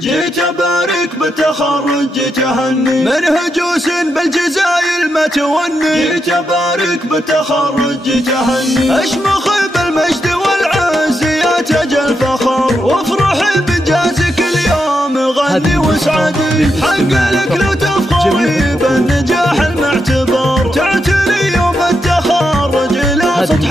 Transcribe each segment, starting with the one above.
جيت أبارك بالتخرج جيت أهني منهجوس بالجزايل ما توني جيت أبارك بالتخرج جيت أهني أشمخ بالمجد والعز يا تاج الفخر. وافرح بإنجازك اليوم غني واسعدي. حق لك لو تفخري بالنجاح المعتبر. تعتلي يوم التخرج إلى سطح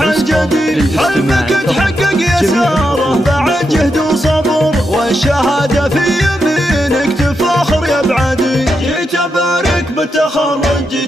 الجديد. حلمك تحقق يا سارة بعد جهد وصبر. والشهادة في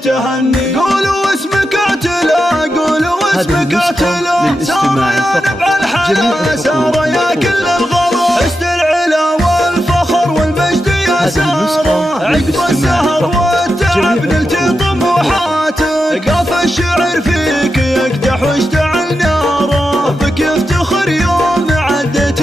أهني قولوا اسمك اعتلى قولوا اسمك اعتلى. سارة يا نبع الحلا سارة يا كل الغلا حسن العلا والفخر والمجد يا سارة. عقب السهر والتعب نلتي طموحاتك. قاف الشعر فيك يقدح واشتعل ناره بك يفتخر يوم عدت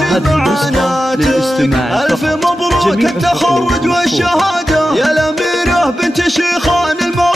معاناتك ألف مبروك التخرج والشهادة. يا الأميرة بنت شيخان المراجل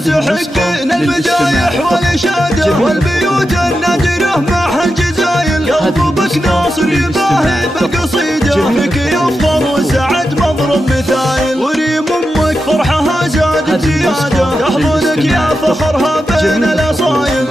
تستحقين المدايح والإشادة والبيوت النادرة مع الجزايل. قلبك ناصر يباهي بالقصيدة فيك يفخر وسعد مضرب مثايل وريم أمك فرحها زادت زيادة تحضنك يا فخرها بين الأصايل.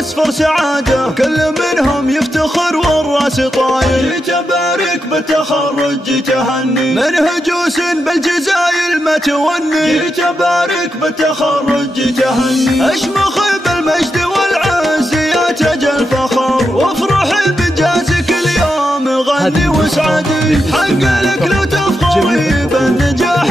أسفر سعادة كل منهم يفتخر والراس طايل. جيت أبارك بالتخرج جيت أهني منهجوس بالجزايل ما توني جيت أبارك بالتخرج جيت أهني أشمخ بالمجد والعز يا تاج الفخر. وافرح بإنجازك اليوم غني واسعدي حق لك لو تفخري بالنجاح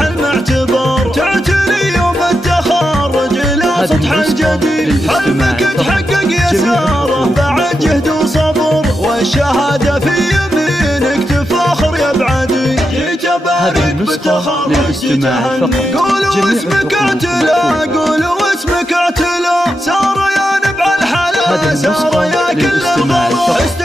المعتبر. تعتلي يوم التخرج إلى سطح الجديد. حلمك تحقق يا سارة بعد جهد وصبر والشهادة في يمينك تفاخر يا بعدي جيت أبارك بالتخرج جيت أهني قولوا اسمك اعتلى قولوا اسمك اعتلى. سارة يا نبع الحلا سارة يا كل الغلا حسن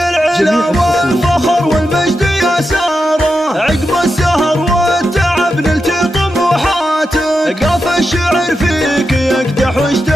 العلا والفخر والمجد يا سارة. عقب السهر والتعب نلتي طموحاتك. قاف الشعر فيك يقدح واشتعل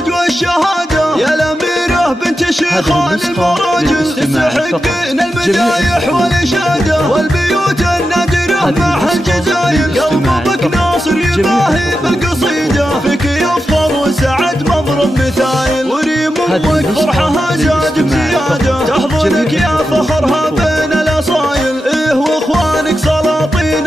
التخرج والشهادة يا الأميرة بنت شيخان المراجل. تستحقين المدايح والإشادة. والبيوت النادرة مع الجزايل قلبك ناصر يباهي بالقصيدة فيك يفخر وسعد مضرب مثايل. وريم أمك فرحها زاد بزيادة تحضنك يا فخرها بين الأصايل. إيه وإخوانك سلاطين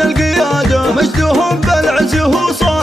القيادة. مجدهم بالعز هو صايل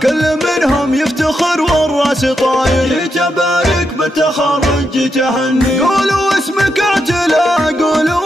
وكل منهم يفتخر والراس طاير. يتبارك بالتخرج تهني. قولوا اسمك اعتلا قولوا